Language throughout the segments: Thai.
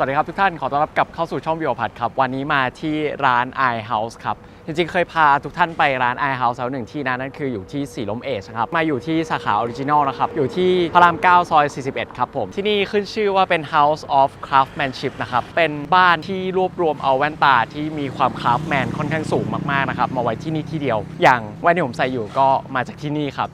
สวัสดีครับทุกท่านขอต้อนรับกลับเข้าสู่ช่องวิวพัดครับ วันนี้มาที่ร้าน i House ครับ จริงๆ เคยพาทุกท่านไปร้าน i House แล้วหนึ่งที่นะนั่นคืออยู่ที่สีลมเอชครับ มาอยู่ที่สาขาออริจินอลนะครับ อยู่ที่พระราม 9 ซอย 41 ครับผม ที่นี่ขึ้นชื่อว่าเป็น House of Craftsmanship นะครับ เป็นบ้านที่รวบรวมเอาแว่นตาที่มีความคราฟแมนค่อนข้างสูงมากๆนะครับ มาไว้ที่นี่ที่เดียว อย่างแว่นที่ผมใส่อยู่ก็มาจากที่นี่ครับ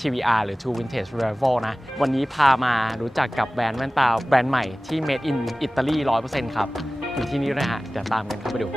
TVR หรือ True Vintage Revival นะ วันนี้พามารู้จักกับแบรนด์แว่นตาแบรนด์ใหม่ที่ made in Italy 100%ครับอยู่ที่นี่ด้วยฮะเดี๋ยวตามกันเข้าไปดู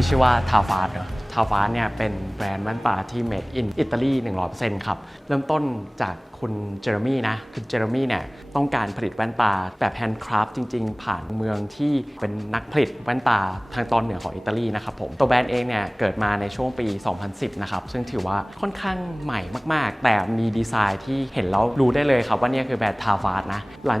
ที่ชื่อว่าทาฟาสเหรอทาฟาสเนี่ยเป็น รนด์แว่นตาที่ made in Italy 100%ครับ เริ่มต้นจากคุณเจอร์มี่นะคุณเจอร์มี่เนี่ยต้องการผลิตแว่นตาแบบแฮนด์คราฟต์จริง ๆ ผ่านเมืองที่เป็นนักผลิตแว่นตาทางตอนเหนือของอิตาลีนะครับผมตัวแบรนด์เองเนี่ยเกิดมาในช่วงปี 2010 นะครับ ซึ่งถือว่าค่อนข้างใหม่มาก ๆ แต่มีดีไซน์ที่เห็นแล้วรู้ได้เลยครับว่านี่คือแบรนด์ทาฟาสนะ หลัง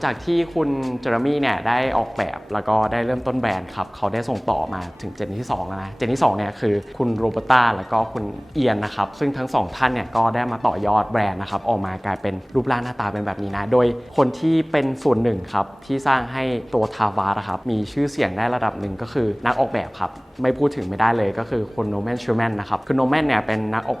จากที่คุณเจอร์มี่เนี่ยได้ออกแบบแล้วก็ได้เริ่มต้นแบรนด์ครับเขาได้ส่งต่อมาถึงเจนที่2แล้วนะเจนที่2เนี่ยคือคุณโรเบร์ต้าแล้วก็คุณเอียนนะครับ ซึ่งทั้งสองท่านเนี่ยก็ได้มาต่อยอดแบรนด์นะครับออกมากลายเป็นรูปร่างหน้าตาเป็นแบบนี้นะ โดยคนที่เป็นส่วนหนึ่งครับที่สร้างให้ตัวทาวาครับมีชื่อเสียงได้ระดับหนึ่งก็คือนักออกแบบครับไม่พูดถึงไม่ได้เลยก็คือคุณโนแมนชูแมนนะครับคือโนแมนเนี่ยเป็นนักออก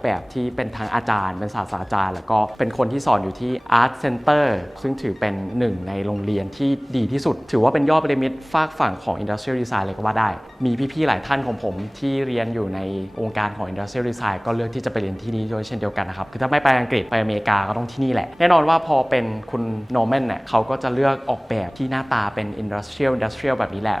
แบบที่เป็นทั้งอาจารย์ เป็นศาสตราจารย์ แล้วก็เป็นคนที่สอนอยู่ที่ Art Center ซึ่งถือเป็นหนึ่งในโรงเรียนที่ดีที่สุด ถือว่าเป็นยอดพีระมิดฝากฝั่งของ Industrial Design เลยก็ว่าได้ มีพี่ๆหลายท่านของผมที่เรียนอยู่ในวงการของ Industrial ดีไซน์ก็เลือกที่จะไปเรียนที่นี่ด้วยเช่นเดียวกันนะครับ คือถ้าไม่ไปอังกฤษไปอเมริกาก็ต้องที่นี่แหละ แน่นอนว่าพอเป็นคุณโนแมนเนี่ยเขาก็จะเลือกออกแบบที่หน้าตาเป็นอินดัสเทรียลอินดัสเทรียลแบบนี้แหละ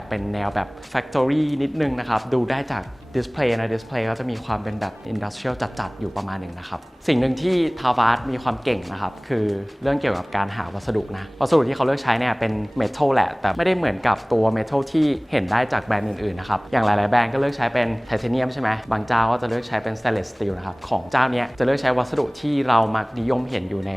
เป็นแนวแบบแฟคทอรี่นิดนึงนะครับ ดูได้จาก ดิสเพลย์นะดิสเพลย์ก็จะมีความเป็นแบบอินดัสเทรียลจัดๆ อยู่ประมาณหนึ่งนะครับ สิ่งหนึ่งที่ทาวาสมีความเก่งนะครับ คือเรื่องเกี่ยวกับการหาวัสดุนะ วัสดุที่เขาเลือกใช้เนี่ยเป็นเมทัลแหละ แต่ไม่ได้เหมือนกับตัวเมทัลที่เห็นได้จากแบรนด์อื่นๆนะครับ อย่างหลายๆแบรนด์ก็เลือกใช้เป็นไทเทเนียมใช่ไหมบางเจ้าก็จะเลือกใช้เป็นสเตนเลสสตีลนะครับของเจ้าเนี้ยจะเลือกใช้วัสดุที่เรามักนิยมเห็นอยู่ใน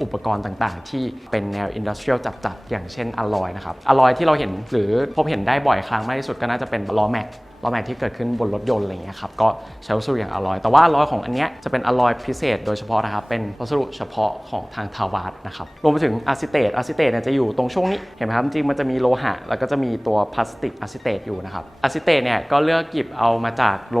อุปกรณ์ต่างๆ ที่เป็นแนวอินดัสเทรียลจัดๆอย่างเช่นอลลอยนะครับอลลอยที่เราเห็นหรือพบเห็นได้บ่อยครั้งมากที่สุดก็น่าจะเป็นล้อแม็ก ล้อแม็กที่เกิดขึ้นบนรถยนต์อะไรเงี้ยครับก็ใช้วัสดุอย่างอลอย แต่ว่าอลอยของอันเนี้ยจะเป็นอลอยพิเศษโดยเฉพาะนะครับเป็นวัสดุเฉพาะของทางทาวาสนะครับรวมไปถึงอะซิเตตอะซิเตตเนี่ยจะอยู่ตรงช่วงนี้เห็นไหมครับจริงมันจะมีโลหะ แล้วก็จะมีตัวพลาสติกอะซิเตตอยู่นะครับอะซิเตตเนี่ยก็เลือกหยิบเอามาจากโร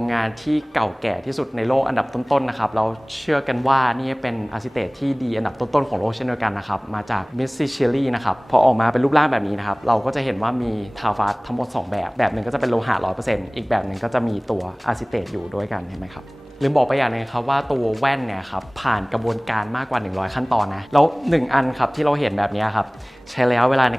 งงานที่เก่าแก่ที่สุดในโลกอันดับต้นๆนะครับเราเชื่อกันว่านี่เป็นอะซิเตตที่ดีอันดับต้นๆของโลกเช่นเดียวกันนะครับมาจากมิสซิชิลีนะครับพอออกมาเป็นรูปร่างแบบนี้นะครับเราก็จะเห็นว่ามีทาวาสทั้งหมด 2 แบบแบบหนึ่งก็จะเป็นโลหะ100%อีกแบบหนึ่งก็จะมีตัวอะซิเตตอยู่ด้วยกันเห็นไหมครับลืมบอกไปอย่างหนึงครับว่าตัวแว่นเนี่ยครับผ่านกระบวนการมากกว่า 100 ขั้นตอนนะ แล้ว 1 อันครับที่เราเห็นแบบนี้ครับใช้ระยะเวลาใน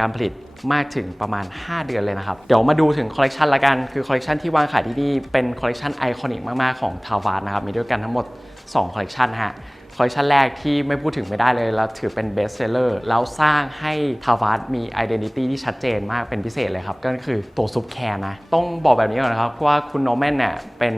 การผลิตมากถึงประมาณ 5 เดือนเลยนะครับ เดี๋ยวมาดูถึงคอลเลกชันละกัน คือคอลเลกชันที่วางขายที่นี่เป็นคอลเลกชันไอคอนิกมาก ๆ ของทาวาสนะครับ มีด้วยกันทั้งหมด 2 คอลเลกชันฮะ คอลเลคชันแรกที่ไม่พูดถึงไม่ได้เลย แล้วถือเป็นเบสเซลเลอร์แล้วสร้างให้ทาวาสมี Identity ที่ชัดเจนมากเป็นพิเศษเลยครับ ก็คือตัวซุปแคนนะ ต้องบอกแบบนี้ก่อนนะครับเพราะว่าคุณโนแมนเนี่ยเป็น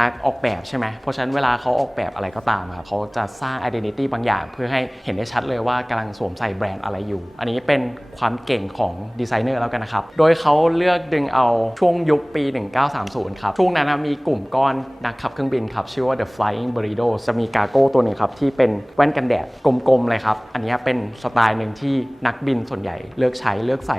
นักออกแบบใช่ไหมเพราะฉะนั้นเวลาเขาออกแบบอะไรก็ตามครับเขาจะสร้าง Identity บางอย่าง เพื่อให้เห็นได้ชัดเลยว่ากำลังสวมใส่แบรนด์อะไรอยู่ อันนี้เป็นความเก่งของดีไซเนอร์แล้วกันนะครับโดยเขาเลือกดึงเอาช่วงยุคปี 1930 ครับช่วงนั้นนะมีกลุ่มก้อนนักขับเครื่องบินครับชื่อว่า The Flying Burrito จะมีกาโก้ตัวหนึ่งครับที่เป็นแว่นกันแดดกลมๆเลยครับ อันนี้เป็นสไตล์หนึ่งที่นักบินส่วนใหญ่เลือกใช้เลือกใส่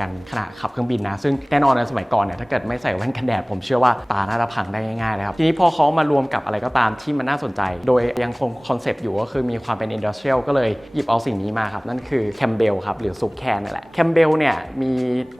กันขณะขับเครื่องบินนะ ซึ่งแน่นอนในสมัยก่อนเนี่ยถ้าเกิดไม่ใส่แว่นกันแดดผมเชื่อว่าตาน่าจะพังได้ง่ายๆเลยครับทีนี้พอเขามารวมกับอะไรก็ตามที่มันน่าสนใจ โดยยังคงคอนเซปต์อยู่ก็คือมีความเป็นอินดัสเทรียลก็เลยหยิบเอาสิ่งนี้มาครับนั่นคือแคมเบลครับหรือซุปแคนนั่นแหละแคมเบลเนี่ยมี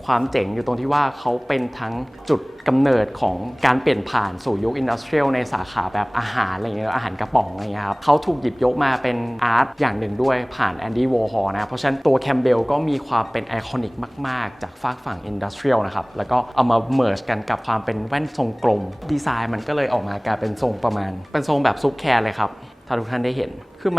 ความเจ๋งอยู่ตรงที่ว่าเขาเป็นทั้งจุด กำเนิดของการเปลี่ยนผ่านสู่ยุคอินดัสเทรียลในสาขาแบบอาหารอะไรเงี้ยอาหารกระป๋องอะไรเงี้ยครับเขาถูกหยิบยกมาเป็นอาร์ตอย่างหนึ่งด้วยผ่านแอนดี้วอร์ฮอลนะเพราะฉะนั้นตัวแคมเบลก็มีความเป็นไอคอนิกมาก ๆ จากฝากฝั่งอินดัสเทรียลนะครับแล้วก็เอามาเมิร์จกันกับความเป็นแว่นทรงกลม ดีไซน์มันก็เลยออกมากลายเป็นทรงประมาณ เป็นทรงแบบซุปแคร์เลยครับถ้าทุกท่านได้เห็น คือ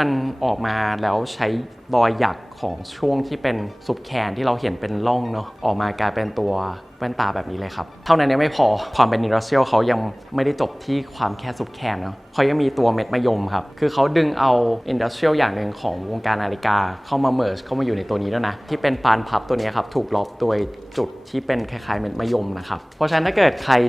มันออกมาแล้วใช้รอยหยักของช่วงที่เป็นซุปแคนที่เราเห็นเป็นร่องเนาะออกมากลายเป็นตัวแว่นตาแบบนี้เลยครับ เท่านั้นยังไม่พอความเป็นอินดัสเทรียลเขายังไม่ได้จบที่ความแค่ซุปแคนเนาะเขายังมีตัวเม็ดมะยมครับ คือเขาดึงเอาอินดัสเทรียลอย่างหนึ่งของวงการนาฬิกาเข้ามาเมิร์ชเข้ามาอยู่ในตัวนี้แล้วนะ ที่เป็นปานพับตัวนี้ครับ ถูกล็อกโดยจุดที่เป็นคล้ายๆเม็ดมะยมนะครับ เพราะฉะนั้นถ้าเกิดใคร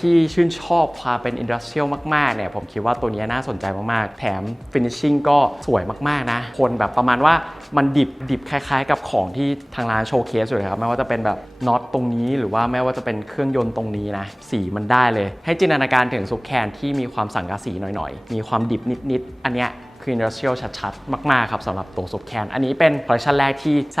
ที่ชื่นชอบความเป็นอินดัสเทรียลมากๆเนี่ยผมคิดว่าตัวนี้น่าสนใจมากๆ แถมฟินิชชิ่งก็สวยยมากๆนะ คนแบบประมาณว่ามันดิบดิบคล้ายๆ กับของที่ทางร้านโชว์เคสอยู่เลยครับไม่ว่าจะเป็นแบบน็อตตรงนี้ หรือว่าไม่ว่าจะเป็นเครื่องยนต์ตรงนี้นะ สีมันได้เลย ให้จินตนาการถึงซุปแคนที่มีความสังกะสีหน่อยๆ มีความดิบนิดๆ อันเนี้ย คือ industrial ชัดๆ มาก ๆ ครับสำหรับตัวซุปแคนอันนี้เป็นคอลเลคชันแรกที่ส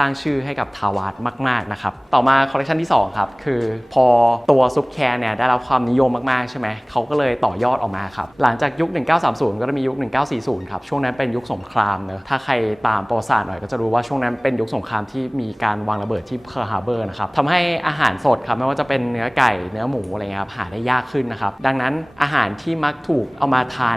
ร้างชื่อให้กับทาวาดมาก ๆ นะครับ ต่อมาคอลเลคชันที่ 2 ครับ คือพอตัวซุปแคนเนี่ยได้รับความนิยมมาก ๆ ใช่ไหมเขาก็เลยต่อยอดออกมาครับ หลังจากยุค 1930 ก็จะมียุค 1940 ครับ ช่วงนั้นเป็นยุคสงครามเนอะถ้าใครตามประวัติศาสตร์หน่อยก็จะรู้ว่าช่วงนั้นเป็นยุคสงครามที่มีการวางระเบิดที่เ e อร์ฮาร์เบอร์นะครับทำให้อาหารสดครับไม่ว่าจะเป็นเนื้อไก่เนื้อหมูอะไรเงี้ยครับหาได้ยากขึ้นนะครับดังนั้นอาหารที่มักถูกเอามาทาน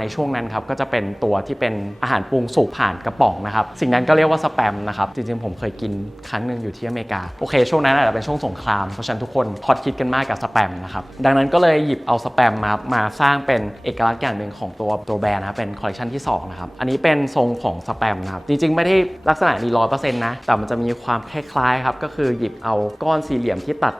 ในช่วงนั้นครับก็จะเป็นตัวที่เป็นอาหารปรุงสุกผ่านกระป๋องนะครับ สิ่งนั้นก็เรียกว่าสแปมนะครับ จริงๆ ผมเคยกินครั้งหนึ่งอยู่ที่อเมริกา โอเค ช่วงนั้นอาจจะเป็นช่วงสงคราม เพราะฉะนั้นทุกคนฮอตคิดกันมากกับสแปมนะครับ ดังนั้นก็เลยหยิบเอาสแปมมามาสร้างเป็นเอกลักษณ์อย่างหนึ่งของตัวตัวแบรนด์นะครับเป็นคอลเลคชันที่2นะครับ อันนี้เป็นทรงของสแปมนะครับ จริงๆ ไม่ได้ลักษณะนี้ร้อยเปอร์เซ็นต์นะ แต่มันจะมีความคล้ายๆครับ ก็คือหยิบเอาก้อนสี่เหลี่ยมที่ตัด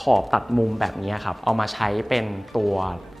ขอบตัดมุมแบบนี้ครับ เอามาใช้เป็นตัว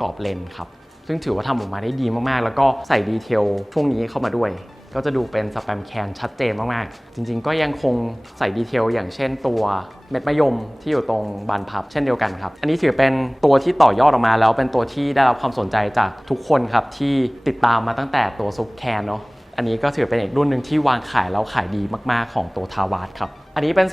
กรอบเลนส์ครับ ซึ่งถือว่าทำออกมาได้ดีมากๆ แล้วก็ใส่ดีเทลช่วงนี้เข้ามาด้วย ก็จะดูเป็นสแปมแคนชัดเจนมากๆ จริงๆ ก็ยังคงใส่ดีเทลอย่างเช่นตัวเม็ดมะยมที่อยู่ตรงบานพับเช่นเดียวกันครับ อันนี้ถือเป็นตัวที่ต่อยอดออกมาแล้วเป็นตัวที่ได้รับความสนใจจากทุกคนครับที่ติดตามมาตั้งแต่ตัวซุปแคนเนาะอันนี้ก็ถือเป็นอีกรุ่นหนึ่งที่วางขายแล้วขายดีมากๆของตัวทาวาสครับ อันนี้เป็น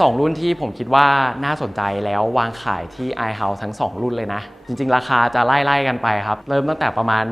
2 รุ่นที่ผมคิดว่าน่าสนใจแล้ววางขายที่ iHouse ทั้ง 2 รุ่นเลยนะ จริง ๆ ราคาจะไล่ๆกันไปครับ เริ่มตั้งแต่ประมาณ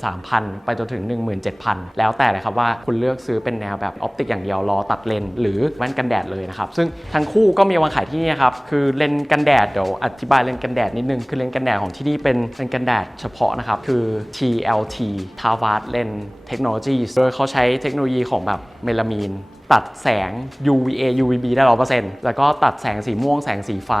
13,000 ไปจนถึง 17,000 แล้วแต่เลยครับว่าคุณเลือกซื้อเป็นแนวแบบออปติกอย่างเดียวรอตัดเลนส์หรือแว่นกันแดดเลยนะครับซึ่งทั้งคู่ก็มีวางขายที่นี่ครับคือเลนส์กันแดดเดี๋ยวอธิบายเลนส์กันแดดนิดนึงคือเลนส์กันแดดของที่นี่เป็นเลนส์กันแดดเฉพาะนะครับคือ TLT t a v a s Lens Technology โดยเขาใช้เทคโนโลยีของแบบเมลามีนตัดแสง UVA UVB ได้ 100%แล้วก็ตัดแสงสีม่วงแสงสีฟ้า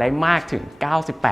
ได้มากถึง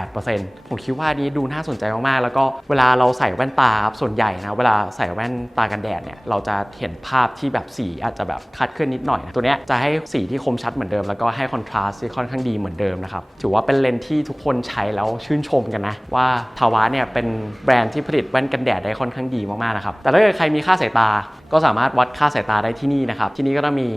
98%ผมคิดว่าอันนี้ดูน่าสนใจมากๆ แล้วก็เวลาเราใส่แว่นตาส่วนใหญ่นะเวลาใส่แว่นตากันแดดเนี่ยเราจะเห็นภาพที่แบบสีอาจจะแบบคัดขึ้นนิดหน่อยนะตัวเนี้ยจะให้สีที่คมชัดเหมือนเดิมแล้วก็ให้คอนทราสต์ที่ค่อนข้างดีเหมือนเดิมนะครับถือว่าเป็นเลนส์ที่ทุกคนใช้แล้วชื่นชมกันนะว่าทาวาเนี่ยเป็นแบรนด์ที่ผลิตแว่นกันแดดได้ค่อนข้างดีมากๆนะครับแต่ถ้าเกิดใครมีค่าสายตาก็สามารถวัดค่าสายตาได้ที่นี่นะครับที่นี่ก็จะมี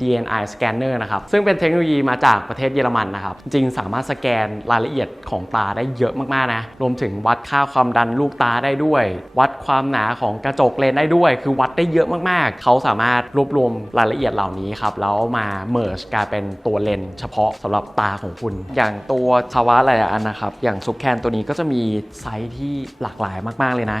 DNI scanner นะครับซึ่งเป็นเทคโนโลยีมาจากประเทศเยอรมันนะครับจริงสามารถสแกนรายละเอียดของตาได้เยอะมากๆนะรวมถึงวัดค่าความดันลูกตาได้ด้วย วัดความหนาของกระจกเลนได้ด้วย คือวัดได้เยอะมากๆ เขาสามารถรวบรวมรายละเอียดเหล่านี้ครับแล้วมา merge กลายเป็นตัวเลนเฉพาะสำหรับตาของคุณ อย่างตัวชาวะหลายอันนะครับ อย่างซุปแคนตัวนี้ก็จะมีไซส์ที่หลากหลายมากๆเลยนะ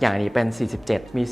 อย่างอันนี้เป็น 47 มี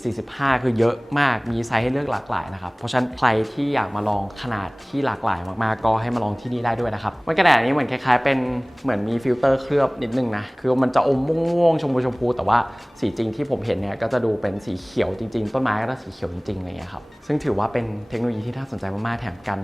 44 45 คือเยอะมาก มีไซส์ให้เลือกหลากหลายนะครับ เพราะฉะนั้นใครที่อยากมาลองขนาดที่หลากหลายมากๆ ก็ให้มาลองที่นี่ได้ด้วยนะครับมันกระดาษนี้เหมือนคล้ายๆ เป็นเหมือนมีฟิลเตอร์เคลือบนิดนึงนะ คือมันจะอมม่วงๆชมพูชมพู แต่ว่าสีจริงที่ผมเห็นเนี่ยก็จะดูเป็นสีเขียวจริง ๆ ต้นไม้ก็จะสีเขียวจริงๆอะไรเงี้ยครับซึ่งถือว่าเป็นเทคโนโลยีที่น่าสนใจมากๆแถมกัน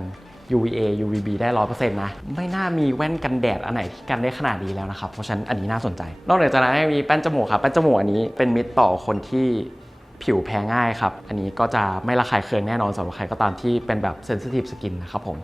UVA UVB ได้100%นะ ไม่น่ามีแว่นกันแดดอันไหนที่กันได้ขนาดนี้แล้วนะครับ เพราะฉะนั้นอันนี้น่าสนใจ นอกจากนั้นยังมีแป้นจมูกครับแป้นจมูกอันนี้เป็นมิตรต่อคนที่ผิวแพ้ง่ายครับ อันนี้ก็จะไม่ระคายเคืองแน่นอนสำหรับใครก็ตามที่เป็นแบบ sensitive skin นะครับผม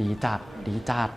ดีจัด ดีจัด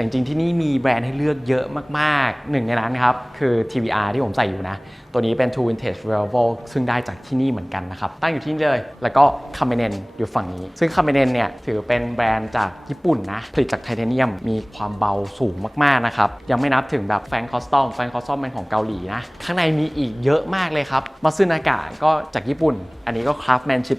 แต่จริงๆที่นี่มีแบรนด์ให้เลือกเยอะมากๆ หนึ่งในนั้นครับ คือ TVR ที่ผมใส่อยู่นะ ตัวนี้เป็น True Vintage r e v o l ซึ่งได้จากที่นี่เหมือนกันนะครับ ตั้งอยู่ที่นี่เลย แล้วก็ c a m e n e n อยู่ฝั่งนี้ ซึ่ง c a m e n e n เนี่ยถือเป็นแบรนด์จากญี่ปุ่นนะ ผลิตจากไทเทเนียมมีความเบาสูงมากๆนะครับ ยังไม่นับถึงแบบแฟนคอสตอมแฟนคอสตอมเป็นของเกาหลีนะ ข้างในมีอีกเยอะมากเลยครับมาซึนากะก็จากญี่ปุ่น อันนี้ก็คราฟแมนชิพ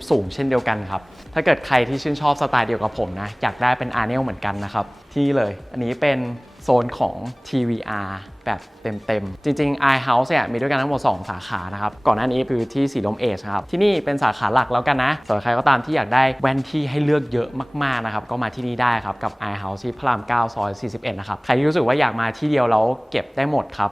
สูงเช่นเดียวกันครับถ้าเกิดใครที่ชื่นชอบสไตล์เดียวกับผมนะอยากได้เป็นอาร์เนลเหมือนกันนะครับ ที่เลย อันนี้เป็นโซนของ TVR แบบเต็มๆ จริงๆ iHouse เนี่ยมีด้วยกันทั้งหมด 2 สาขานะครับ ก่อนหน้านี้คือที่สีลมเอชครับ ที่นี่เป็นสาขาหลักแล้วกันนะสำหรับใครก็ตามที่อยากได้แว่นที่ให้เลือกเยอะมากๆนะครับ ก็มาที่นี่ได้ครับ กับ iHouse ที่พระราม 9 ซอย 41 นะครับ ใครที่รู้สึกว่าอยากมาที่เดียวแล้วเก็บได้หมดครับ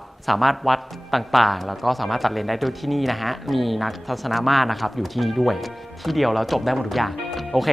สามารถวัดต่างๆ แล้วก็สามารถตัดเลนได้ด้วยที่นี่นะฮะ มีนักทัศนมาตรนะครับอยู่ที่นี่ด้วย ที่เดียวแล้วจบได้หมดทุกอย่าง โอเค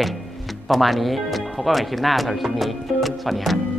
ประมาณนี้พบกันใหม่คลิปหน้าสำหรับคลิปนี้ สวัสดีครับ